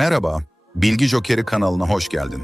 Merhaba, Bilgi Jokeri kanalına hoş geldin.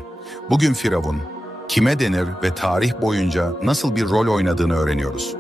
Bugün Firavun, kime denir ve tarih boyunca nasıl bir rol oynadığını öğreniyoruz.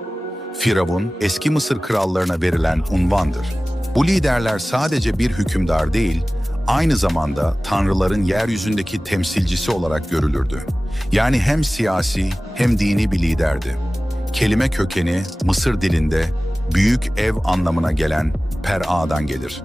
Firavun, eski Mısır krallarına verilen unvandır. Bu liderler sadece bir hükümdar değil, aynı zamanda tanrıların yeryüzündeki temsilcisi olarak görülürdü. Yani hem siyasi hem dini bir liderdi. Kelime kökeni Mısır dilinde büyük ev anlamına gelen per'a'dan gelir.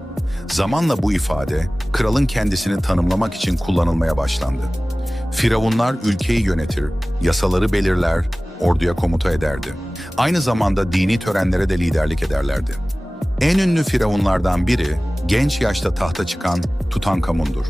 Zamanla bu ifade kralın kendisini tanımlamak için kullanılmaya başlandı. Firavunlar ülkeyi yönetir, yasaları belirler, orduya komuta ederdi. Aynı zamanda dini törenlere de liderlik ederlerdi. En ünlü firavunlardan biri genç yaşta tahta çıkan Tutankamun'dur.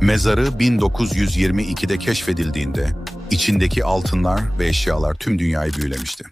Mezarı 1922'de keşfedildiğinde içindeki altınlar ve eşyalar tüm dünyayı büyülemişti.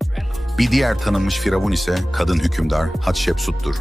Bir diğer tanınmış firavun ise kadın hükümdar Hatshepsut'tur.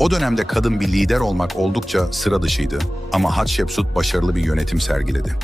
O dönemde kadın bir lider olmak oldukça sıra dışıydı ama Hatshepsut başarılı bir yönetim sergiledi.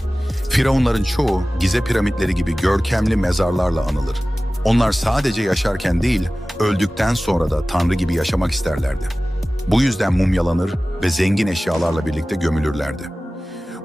Firavunların çoğu Gize piramitleri gibi görkemli mezarlarla anılır. Onlar sadece yaşarken değil, öldükten sonra da tanrı gibi yaşamak isterlerdi. Bu yüzden mumyalanır ve zengin eşyalarla birlikte gömülürlerdi.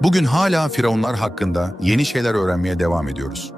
Bugün hala firavunlar hakkında yeni şeyler öğrenmeye devam ediyoruz.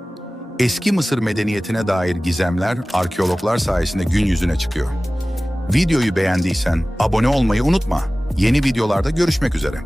Eski Mısır medeniyetine dair gizemler arkeologlar sayesinde gün yüzüne çıkıyor. Videoyu beğendiysen abone olmayı unutma. Yeni videolarda görüşmek üzere.